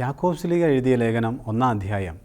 യാക്കോബ്സിലിക എഴുതിയ ലേഖനം ഒന്നാം അധ്യായം.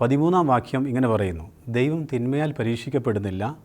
പതിമൂന്നാം വാക്യം ഇങ്ങനെ പറയുന്നു. ദൈവം തിന്മയാൽ പരീക്ഷിക്കപ്പെടുന്നില്ല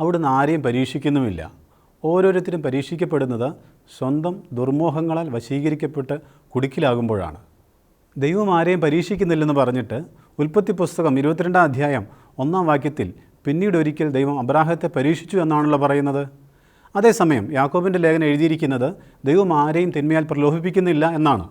അവിടുന്ന് ആരെയും പരീക്ഷിക്കുന്നുമില്ല. ഓരോരുത്തരും പരീക്ഷിക്കപ്പെടുന്നത് സ്വന്തം ദുർമോഹങ്ങളാൽ വശീകരിക്കപ്പെട്ട് കുടുക്കിലാകുമ്പോഴാണ്. ദൈവം ആരെയും പരീക്ഷിക്കുന്നില്ലെന്ന് പറഞ്ഞിട്ട് ഉൽപ്പത്തി പുസ്തകം ഇരുപത്തിരണ്ടാം അധ്യായം ഒന്നാം വാക്യത്തിൽ പിന്നീട് ഒരിക്കൽ ദൈവം അബ്രാഹത്തെ പരീക്ഷിച്ചു എന്നാണല്ലോ പറയുന്നത്. അതേസമയം യാക്കോബിന്റെ ലേഖനം എഴുതിയിരിക്കുന്നത് ദൈവം ആരെയും തിന്മയാൽ പ്രലോഭിപ്പിക്കുന്നില്ല എന്നാണ്.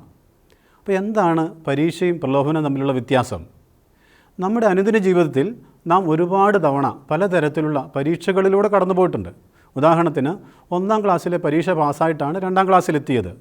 അപ്പോൾ എന്താണ് പരീക്ഷയും പ്രലോഭനവും തമ്മിലുള്ള വ്യത്യാസം? നമ്മുടെ അനുദിന ജീവിതത്തിൽ നാം ഒരുപാട് തവണ പലതരത്തിലുള്ള പരീക്ഷകളിലൂടെ കടന്നു പോയിട്ടുണ്ട്. ഉദാഹരണത്തിന് ഒന്നാം ക്ലാസ്സിലെ പരീക്ഷ പാസ്സായിട്ടാണ് രണ്ടാം ക്ലാസ്സിലെത്തിയത്.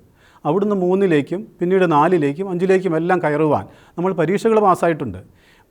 അവിടുന്ന് മൂന്നിലേക്കും പിന്നീട് നാലിലേക്കും അഞ്ചിലേക്കും എല്ലാം കയറുവാൻ നമ്മൾ പരീക്ഷകൾ പാസ്സായിട്ടുണ്ട്.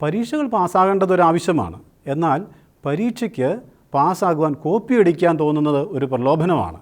പരീക്ഷകൾ പാസ്സാകേണ്ടത് ഒരു ആവശ്യമാണ്. എന്നാൽ പരീക്ഷയ്ക്ക് പാസ്സാകുവാൻ കോപ്പി അടിക്കാൻ തോന്നുന്നത് ഒരു പ്രലോഭനമാണ്.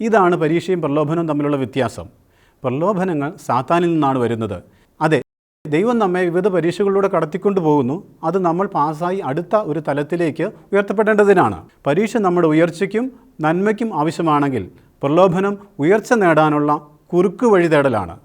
ഇതാണ് പരീക്ഷയും പ്രലോഭനവും തമ്മിലുള്ള വ്യത്യാസം. പ്രലോഭനങ്ങൾ സാത്താനിൽ നിന്നാണ് വരുന്നത്. അതെ ദൈവം നമ്മെ വിവിധ പരീക്ഷകളിലൂടെ കടത്തിക്കൊണ്ടു പോകുന്നു. അത് നമ്മൾ പാസ്സായി അടുത്ത ഒരു തലത്തിലേക്ക് ഉയർത്തപ്പെടേണ്ടതിനാണ്. പരീക്ഷ നമ്മുടെ ഉയർച്ചയ്ക്കും നന്മയ്ക്കും ആവശ്യമാണെങ്കിൽ പ്രലോഭനം ഉയർച്ച നേടാനുള്ള കുറുക്ക് വഴി തേടലാണ്.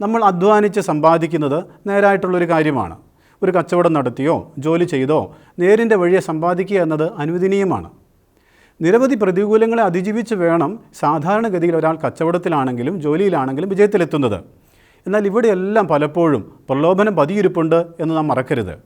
നമ്മൾ അധ്വാനിച്ച് സമ്പാദിക്കുന്നത് നേരായിട്ടുള്ളൊരു കാര്യമാണ്. ഒരു കച്ചവടം നടത്തിയോ ജോലി ചെയ്തോ നേരിന്റെ വഴിയെ സമ്പാദിക്കുക എന്നത് അനുവദനീയമാണ്. നിരവധി പ്രതികൂലങ്ങളെ അതിജീവിച്ച് വേണം സാധാരണഗതിയിൽ ഒരാൾ കച്ചവടത്തിലാണെങ്കിലും ജോലിയിലാണെങ്കിലും വിജയത്തിലെത്തുന്നത്. എന്നാൽ ഇവിടെയെല്ലാം പലപ്പോഴും പ്രലോഭനം പതിയിരിപ്പുണ്ട് എന്ന് നാം മറക്കരുത്.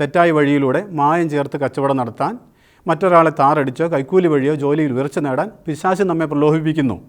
തെറ്റായ വഴിയിലൂടെ മായം ചേർത്ത് കച്ചവടം നടത്താൻ മറ്റൊരാളെ താറടിച്ചോ കൈക്കൂലി വഴിയോ ജോലിയിൽ ഉയർച്ച നേടാൻ പിശാച് നമ്മെ പ്രലോഭിപ്പിക്കുന്നു.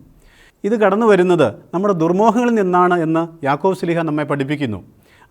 ഇത് കടന്നു വരുന്നത് നമ്മുടെ ദുർമോഹങ്ങളിൽ നിന്നാണ് എന്ന് യാക്കോബ് സ്ലിഹ നമ്മെ പഠിപ്പിക്കുന്നു.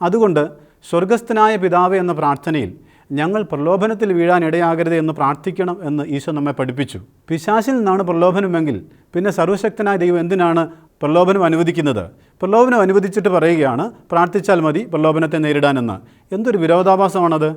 അതുകൊണ്ട് സ്വർഗസ്ഥനായ പിതാവ് എന്ന പ്രാർത്ഥനയിൽ ഞങ്ങൾ പ്രലോഭനത്തിൽ വീഴാൻ ഇടയാകരുത് എന്ന് പ്രാർത്ഥിക്കണം എന്ന് ഈശോ നമ്മെ പഠിപ്പിച്ചു. പിശാശിൽ നിന്നാണ് പ്രലോഭനമെങ്കിൽ പിന്നെ സർവശക്തനായ ദൈവം എന്തിനാണ് പ്രലോഭനം അനുവദിക്കുന്നത്? പ്രലോഭനം അനുവദിച്ചിട്ട് പറയുകയാണ് പ്രാർത്ഥിച്ചാൽ മതി പ്രലോഭനത്തെ നേരിടാനെന്ന്. എന്തൊരു വിരോധാഭാസമാണത്?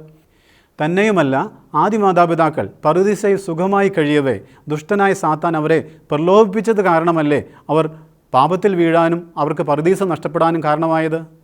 തന്നെയുമല്ല ആദിമാതാപിതാക്കൾ പറുദിശയിൽ സുഖമായി കഴിയവേ ദുഷ്ടനായ സാത്താൻ അവരെ പ്രലോഭിപ്പിച്ചത് കാരണമല്ലേ അവർ പാപത്തിൽ വീഴാനും അവർക്ക് പറുദീസ നഷ്ടപ്പെടാനും കാരണമായത്?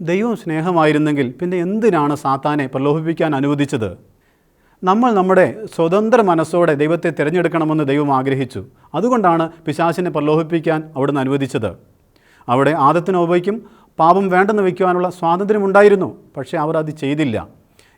ദൈവം സ്നേഹമായിരുന്നെങ്കിൽ പിന്നെ എന്തിനാണ് സാത്താനെ പ്രലോഭിപ്പിക്കാൻ അനുവദിച്ചത്? നമ്മൾ നമ്മുടെ സ്വതന്ത്ര മനസ്സോടെ ദൈവത്തെ തിരഞ്ഞെടുക്കണമെന്ന് ദൈവം ആഗ്രഹിച്ചു. അതുകൊണ്ടാണ് പിശാചിനെ പ്രലോഭിപ്പിക്കാൻ അവിടുന്ന് അനുവദിച്ചത്. അവിടെ ആദത്തിനോബയ്ക്കും പാപം വേണ്ടെന്ന് വയ്ക്കുവാനുള്ള സ്വാതന്ത്ര്യമുണ്ടായിരുന്നു പക്ഷേ അവർ അത് ചെയ്തില്ല.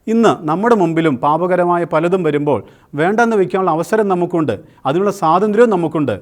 ഇന്ന് നമ്മുടെ മുമ്പിലും പാപകരമായ പലതും വരുമ്പോൾ വേണ്ടെന്ന് വയ്ക്കാനുള്ള അവസരം നമുക്കുണ്ട് അതിനുള്ള സ്വാതന്ത്ര്യവും നമുക്കുണ്ട്.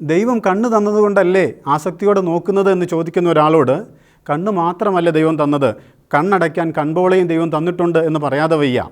ദൈവം കണ്ണു തന്നതുകൊണ്ടല്ലേ ആസക്തിയോടെ നോക്കുന്നത് എന്ന് ചോദിക്കുന്ന ഒരാളോട് കണ്ണ് മാത്രമല്ല ദൈവം തന്നത്. കണ്ണടയ്ക്കാൻ കൺപോളയും ദൈവം തന്നിട്ടുണ്ട് എന്ന് പറയാതെ വയ്യ.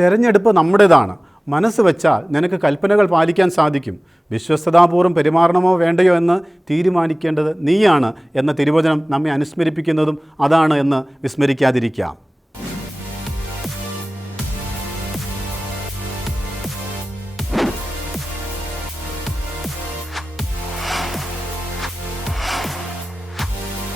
തെരഞ്ഞെടുപ്പ് നമ്മുടേതാണ്. മനസ്സ് വെച്ചാൽ നിനക്ക് കൽപ്പനകൾ പാലിക്കാൻ സാധിക്കും. വിശ്വസ്തതാപൂർവം പെരുമാറണമോ വേണ്ടയോ എന്ന് തീരുമാനിക്കേണ്ടത് നീയാണ് എന്ന തിരുവചനം നമ്മെ അനുസ്മരിപ്പിക്കുന്നതും അതാണ് എന്ന് വിസ്മരിക്കാതിരിക്കാം.